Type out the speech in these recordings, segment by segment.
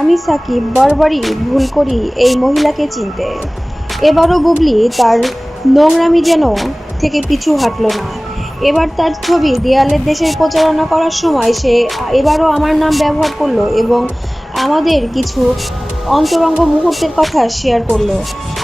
আমি সাকিব বারবারই ভুল করি এই মহিলাকে চিনতে। এবারও বুবলি তার নোংরামি যেন থেকে পিছু হাঁটলো না। এবার তার ছবি দেয়ালের দেশের প্রচারণা করার সময় সে এবারও আমার নাম ব্যবহার করল এবং আমাদের কিছু অন্তরঙ্গ মুহূর্তের কথা শেয়ার করল।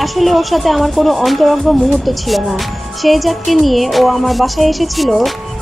আসলে ওর সাথে আমার কোনো অন্তরঙ্গ মুহূর্ত ছিল না। সেই জাতকে নিয়ে ও আমার বাসায় এসেছিল,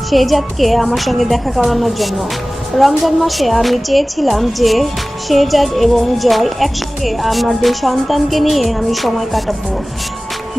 সেই জাতকে আমার সঙ্গে দেখা করানোর জন্য। রমজান মাসে আমি চেয়েছিলাম যে শেহজাদ এবং জয় একসঙ্গে আমার দুই সন্তানকে নিয়ে আমি সময় কাটাবো।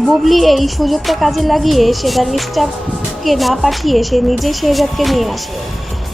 বুবলি এই সুযোগটা কাজে লাগিয়ে সে তার স্টাফকে না পাঠিয়ে সে নিজে শেহজাদকে নিয়ে আসে।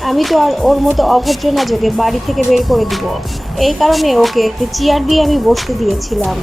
আমি তো আর ওর মতো অভদ্র না যোগে বাড়ি থেকে বের করে দিব। এই কারণে ওকে একটি চেয়ার দিয়ে আমি বসতে দিয়েছিলাম।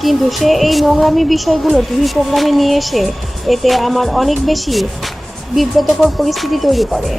কিন্তু সে এই নোংরামি বিষয়গুলো টিভি প্রোগ্রামে নিয়ে এসে এতে আমার অনেক বেশি বিব্রতকর পরিস্থিতি তৈরি করে।